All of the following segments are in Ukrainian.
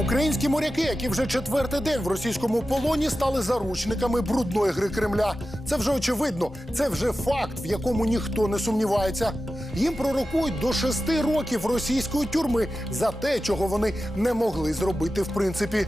Українські моряки, які вже четвертий день в російському полоні, стали заручниками брудної гри Кремля. Це вже очевидно. Це вже факт, в якому ніхто не сумнівається. Їм пророкують до шести років російської тюрми за те, чого вони не могли зробити в принципі.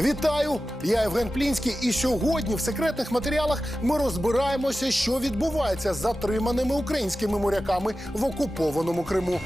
Вітаю! Я Євген Плінський, і сьогодні в секретних матеріалах ми розбираємося, що відбувається з затриманими українськими моряками в окупованому Криму.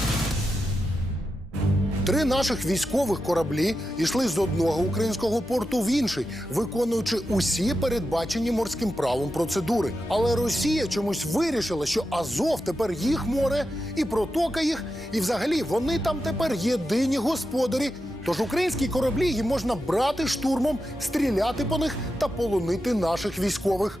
Три наших військових кораблі йшли з одного українського порту в інший, виконуючи усі передбачені морським правом процедури. Але Росія чомусь вирішила, що Азов тепер їх море і протока їх, і взагалі вони там тепер єдині господарі. Тож українські кораблі їм можна брати штурмом, стріляти по них та полонити наших військових.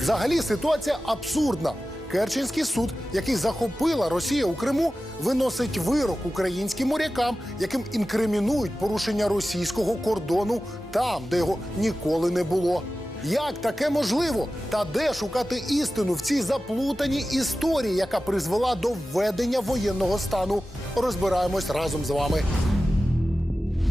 Взагалі ситуація абсурдна. Керченський суд, який захопила Росія у Криму, виносить вирок українським морякам, яким інкримінують порушення російського кордону там, де його ніколи не було. Як таке можливо? Та де шукати істину в цій заплутаній історії, яка призвела до введення воєнного стану? Розбираємось разом з вами.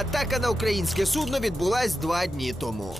Атака на українське судно відбулась два дні тому.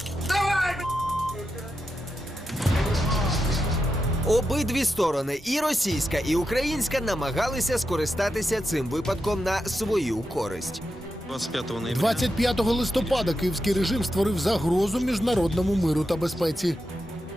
Обидві сторони, і російська, і українська, намагалися скористатися цим випадком на свою користь. 25 ноября. 25 листопада київський режим створив загрозу міжнародному миру та безпеці.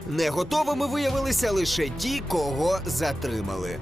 Не готовими виявилися лише ті, кого затримали.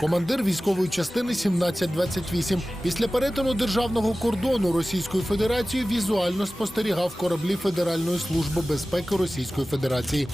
Командир військової частини 1728 після перетину державного кордону Російської Федерації візуально спостерігав кораблі Федеральної служби безпеки Російської Федерації.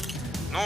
Ну,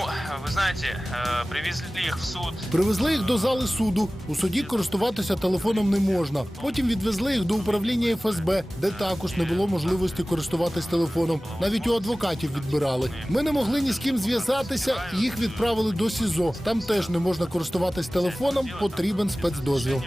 вы знаете, э, привезли их в суд. Привезли їх до зали суду. У суді користуватися телефоном не можна. Потім відвезли їх до управління ФСБ, де також не було можливості користуватись телефоном. Навіть у адвокатів відбирали. Ми не могли ні з ким зв'язатися. Їх відправили до СІЗО. Там теж не можна користуватись телефоном. Потрібен спецдозвіл.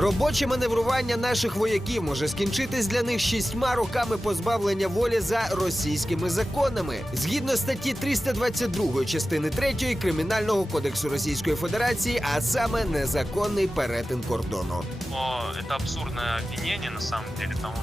Робоче маневрування наших вояків може скінчитись для них шістьма роками позбавлення волі за російськими законами. Згідно статті 322 частини 3 Кримінального кодексу Російської Федерації, а саме незаконний перетин кордону.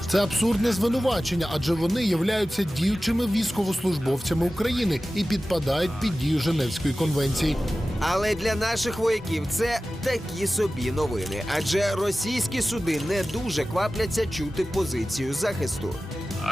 Це абсурдне звинувачення, адже вони являються діючими військовослужбовцями України і підпадають під дію Женевської конвенції. Але для наших вояків це такі собі новини, адже російські суди не дуже квапляться чути позицію захисту.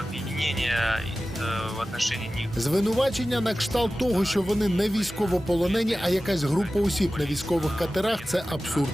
обвинение э, в них Звинувачення на кшталт того, що вони не військовополонені, а якась група осіб на військових катерах це абсурд.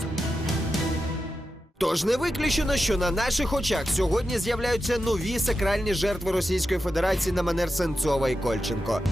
Тож не виключено, що на наших очах сьогодні з'являються нові сакральні жертви Російської Федерації на манер Сенцова і Кольченко.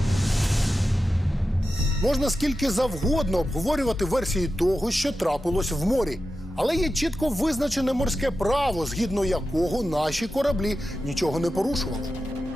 Можна скільки завгодно обговорювати версії того, що трапилось в морі. Але є чітко визначене морське право, згідно якого наші кораблі нічого не порушували.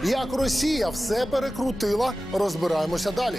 Як Росія все перекрутила, розбираємося далі.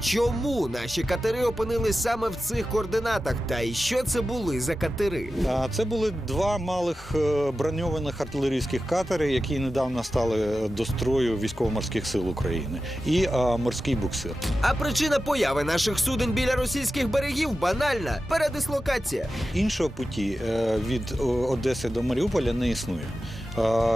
Чому наші катери опинились саме в цих координатах? Та й що це були за катери? Це були два малих е, броньованих артилерійських катери, які недавно стали до строю військово-морських сил України, і морський буксир. А причина появи наших суден біля російських берегів банальна передислокація. Іншого путі е, від Одеси до Маріуполя не існує.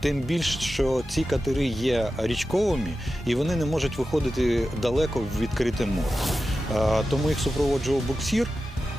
Тим більш, що ці катери є річковими і вони не можуть виходити далеко в відкрите море. Тому їх супроводжував буксир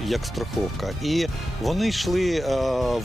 як страховка, і вони йшли е,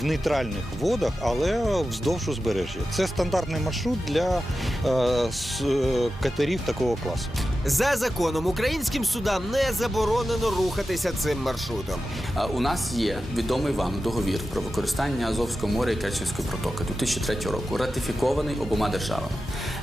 в нейтральних водах, але вздовж узбережжя. Це стандартний маршрут для е, е, катерів такого класу. За законом українським судам не заборонено рухатися цим маршрутом. У нас є відомий вам договір про використання Азовського моря і Керченської протоки 2003 року, ратифікований обома державами.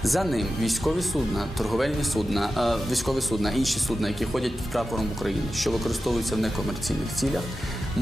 За ним військові судна, торговельні судна, військові судна, інші судна, які ходять під прапором України, що використовуються в некомерційних цілях,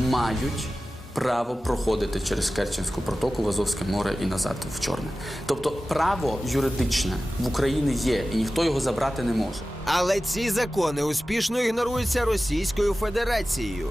мають право проходити через Керченську протоку в Азовське море і назад в Чорне. Тобто право юридичне в Україні є, і ніхто його забрати не може. Але ці закони успішно ігноруються Російською Федерацією.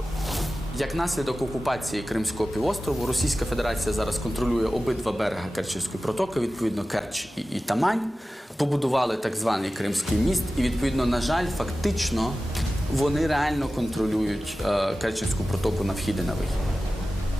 Як наслідок окупації Кримського півострову, Російська Федерація зараз контролює обидва берега Керченської протоки, відповідно Керч і, і Тамань. Побудували так званий Кримський міст, і відповідно, на жаль, фактично вони реально контролюють е, Керченську протоку на вхід і на вихід.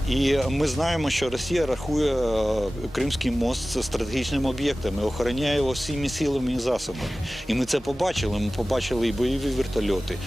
І ми знаємо, що Росія рахує е, Кримський мост стратегічним об'єктом і охороняє його всіми силами і засобами. І ми це побачили. Ми побачили і бойові вертольоти,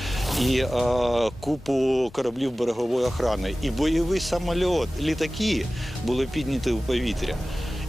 і е, купу кораблів берегової охорони, і бойовий самоліт, літаки були підняті у повітря.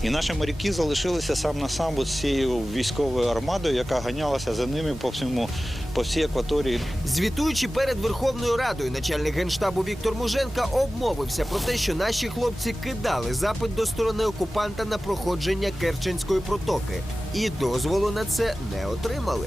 І наші моряки залишилися сам на сам з цією військовою армадою, яка ганялася за ними по всьому по всій акваторії Звітуючи перед Верховною Радою, начальник генштабу Віктор Муженка обмовився про те, що наші хлопці кидали запит до сторони окупанта на проходження Керченської протоки, і дозволу на це не отримали.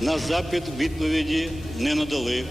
На запит відповіді не надали.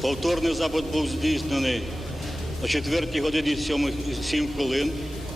Повторний запит був здійснений о 4 годині 7, 7 хвилин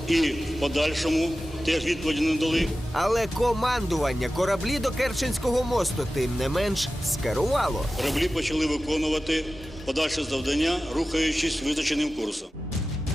і подальшому теж відповіді не дали. Але командування кораблі до Керченського мосту тим не менш скерувало. Кораблі почали виконувати подальше завдання, рухаючись визначеним курсом.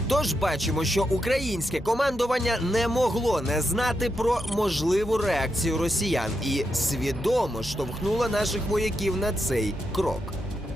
Тож бачимо, що українське командування не могло не знати про можливу реакцію росіян і свідомо штовхнуло наших вояків на цей крок.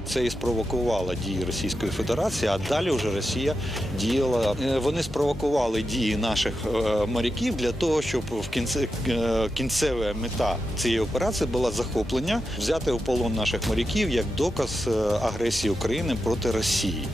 Це і спровокувало дії Російської Федерації, а далі вже Росія діяла. Е, Вони спровокували дії наших е, моряків для того, щоб в кінці е, кінцева мета цієї операції була захоплення, взяти у полон наших моряків як доказ агресії України проти Росії.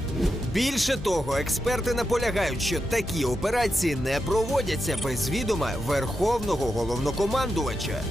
Більше того, експерти наполягають, що такі операції не проводяться без відома верховного головнокомандувача.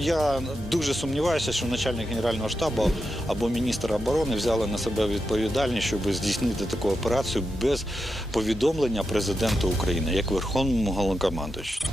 Я дуже сумніваюся, що начальник генерального штабу або міністр оборони взяли на себе відповідальність, щоб здійснити таку операцію без повідомлення президента України як верховному головнокомандуючому.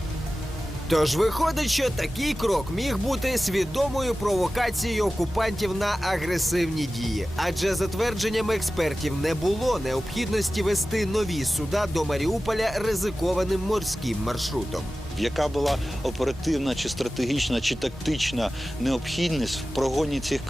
Тож виходить, що такий крок міг бути свідомою провокацією окупантів на агресивні дії. Адже за твердженнями експертів не було необхідності вести нові суда до Маріуполя ризикованим морським маршрутом. Яка була оперативна чи стратегічна чи тактична необхідність в прогоні цих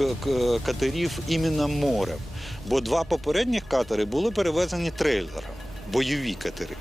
катерів іменно морем? Бо два попередніх катери були перевезені трейлером. Бойові катери,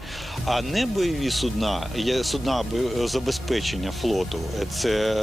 а не бойові судна, є судна забезпечення флоту. Це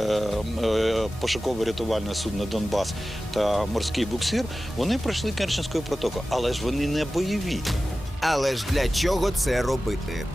е, пошуково-рятувальне судно Донбас та морський буксир. Вони пройшли Керченською протокою, але ж вони не бойові. Але ж для чого це робити?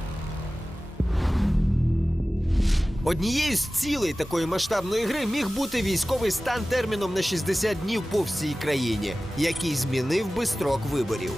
Однією з цілей такої масштабної гри міг бути військовий стан терміном на 60 днів по всій країні, який змінив би строк виборів.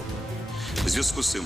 В зв'язку з цим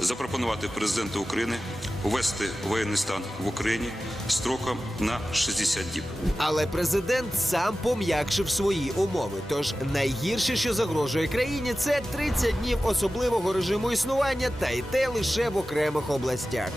запропонувати президенту України ввести воєнний стан в Україні строком на 60 діб. Але президент сам пом'якшив свої умови. Тож найгірше, що загрожує країні, це 30 днів особливого режиму існування, та й те лише в окремих областях.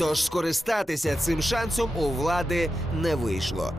Тож скористатися цим шансом у влади не вийшло.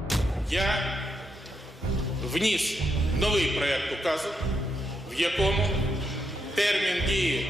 Я вніс новий проєкт указу, в якому термін дії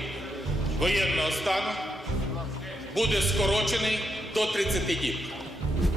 воєнного стану буде скорочений до 30 діб.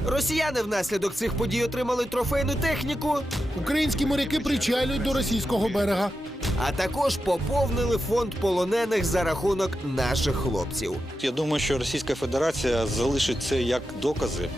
Росіяни внаслідок цих подій отримали трофейну техніку, Українські моряки причалюють до російського берега. а також поповнили фонд полонених за рахунок наших хлопців. Я думаю, що Російська Федерація залишить це як докази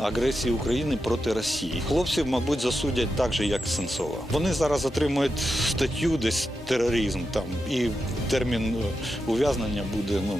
агресії України проти Росії. Хлопців, мабуть, засудять так же, як Сенцова. Вони зараз отримують статтю десь тероризм там, і термін е, ув'язнення буде ну,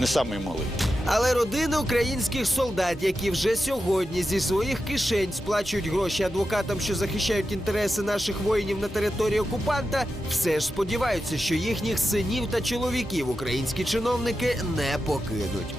не самий малий. Але родини українських солдат, які вже сьогодні зі своїх кишень сплачують гроші адвокатам, що захищають інтереси наших воїнів на території окупанта, все ж сподіваються, що їхніх синів та чоловіків українські чиновники не покинуть.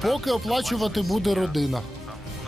Поки оплачувати буде родина.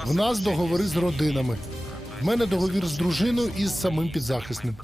В нас договори з родинами. В мене договір з дружиною і з самим підзахисним.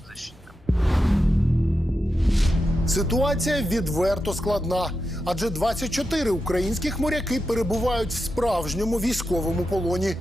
Ситуація відверто складна, адже 24 українських моряки перебувають в справжньому військовому полоні.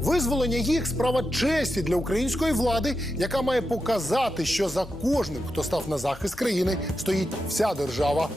Визволення їх справа честі для української влади, яка має показати, що за кожним, хто став на захист країни, стоїть вся держава.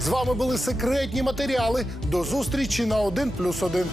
З вами були секретні матеріали. До зустрічі на 1+,1.